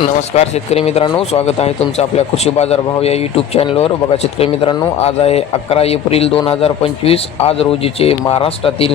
नमस्कार शेतकरी मित्रांनो स्वागत आहे तुमचं आपल्या कृषी बाजार भाव या यूट्यूब चॅनलवर बघा शेतकरी मित्रांनो आज आहे अकरा एप्रिल दोन हजार पंचवीस. आज रोजीचे महाराष्ट्रातील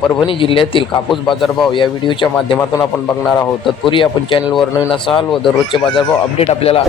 परभणी जिल्ह्यातील कापूस बाजारभाव या व्हिडिओच्या माध्यमातून आपण बघणार आहोत. तत्पूर्वी आपण चॅनलवर नवीन असाल व दररोजचे बाजारभाव अपडेट आपल्याला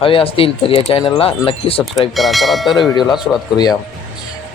हवे असतील तर या चॅनलला नक्की सबस्क्राईब करा. चला तर व्हिडिओला सुरुवात करूया.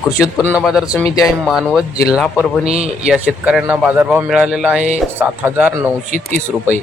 कृषी उत्पन्न बाजार समिती आहे मानवत जिल्हा परभणी. या शेतकऱ्यांना बाजारभाव मिळालेला आहे सात हजार नऊशे तीस रुपये.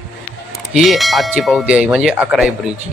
ही आजची पावती आहे म्हणजे अकरा एप्रिलची.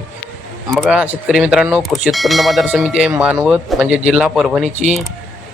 बघा शेतकरी मित्रांनो कृषी उत्पन्न बाजार समिती आहे मानवत म्हणजे जिल्हा परभणीची.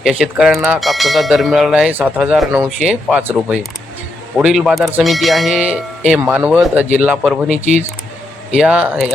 या शेतकऱ्यांना कापसाचा दर मिळाला आहे सात हजार नऊशे पाच रुपये. पुढील बाजार समिती आहे हे मानवत जिल्हा परभणीचीच. या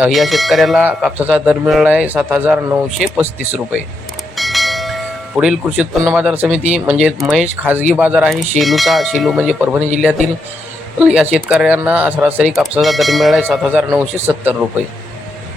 या शेतकऱ्याला कापसाचा दर मिळाला आहे सात हजार नऊशे पस्तीस रुपये. पुढील कृषी उत्पन्न बाजार समिती म्हणजे महेश खाजगी बाजार आहे शेलूचा शेलू म्हणजे परभणी जिल्ह्यातील. या शेतकऱ्यांना सरासरी कापसाचा दर मिळाला आहे सात हजार नऊशे सत्तर रुपये.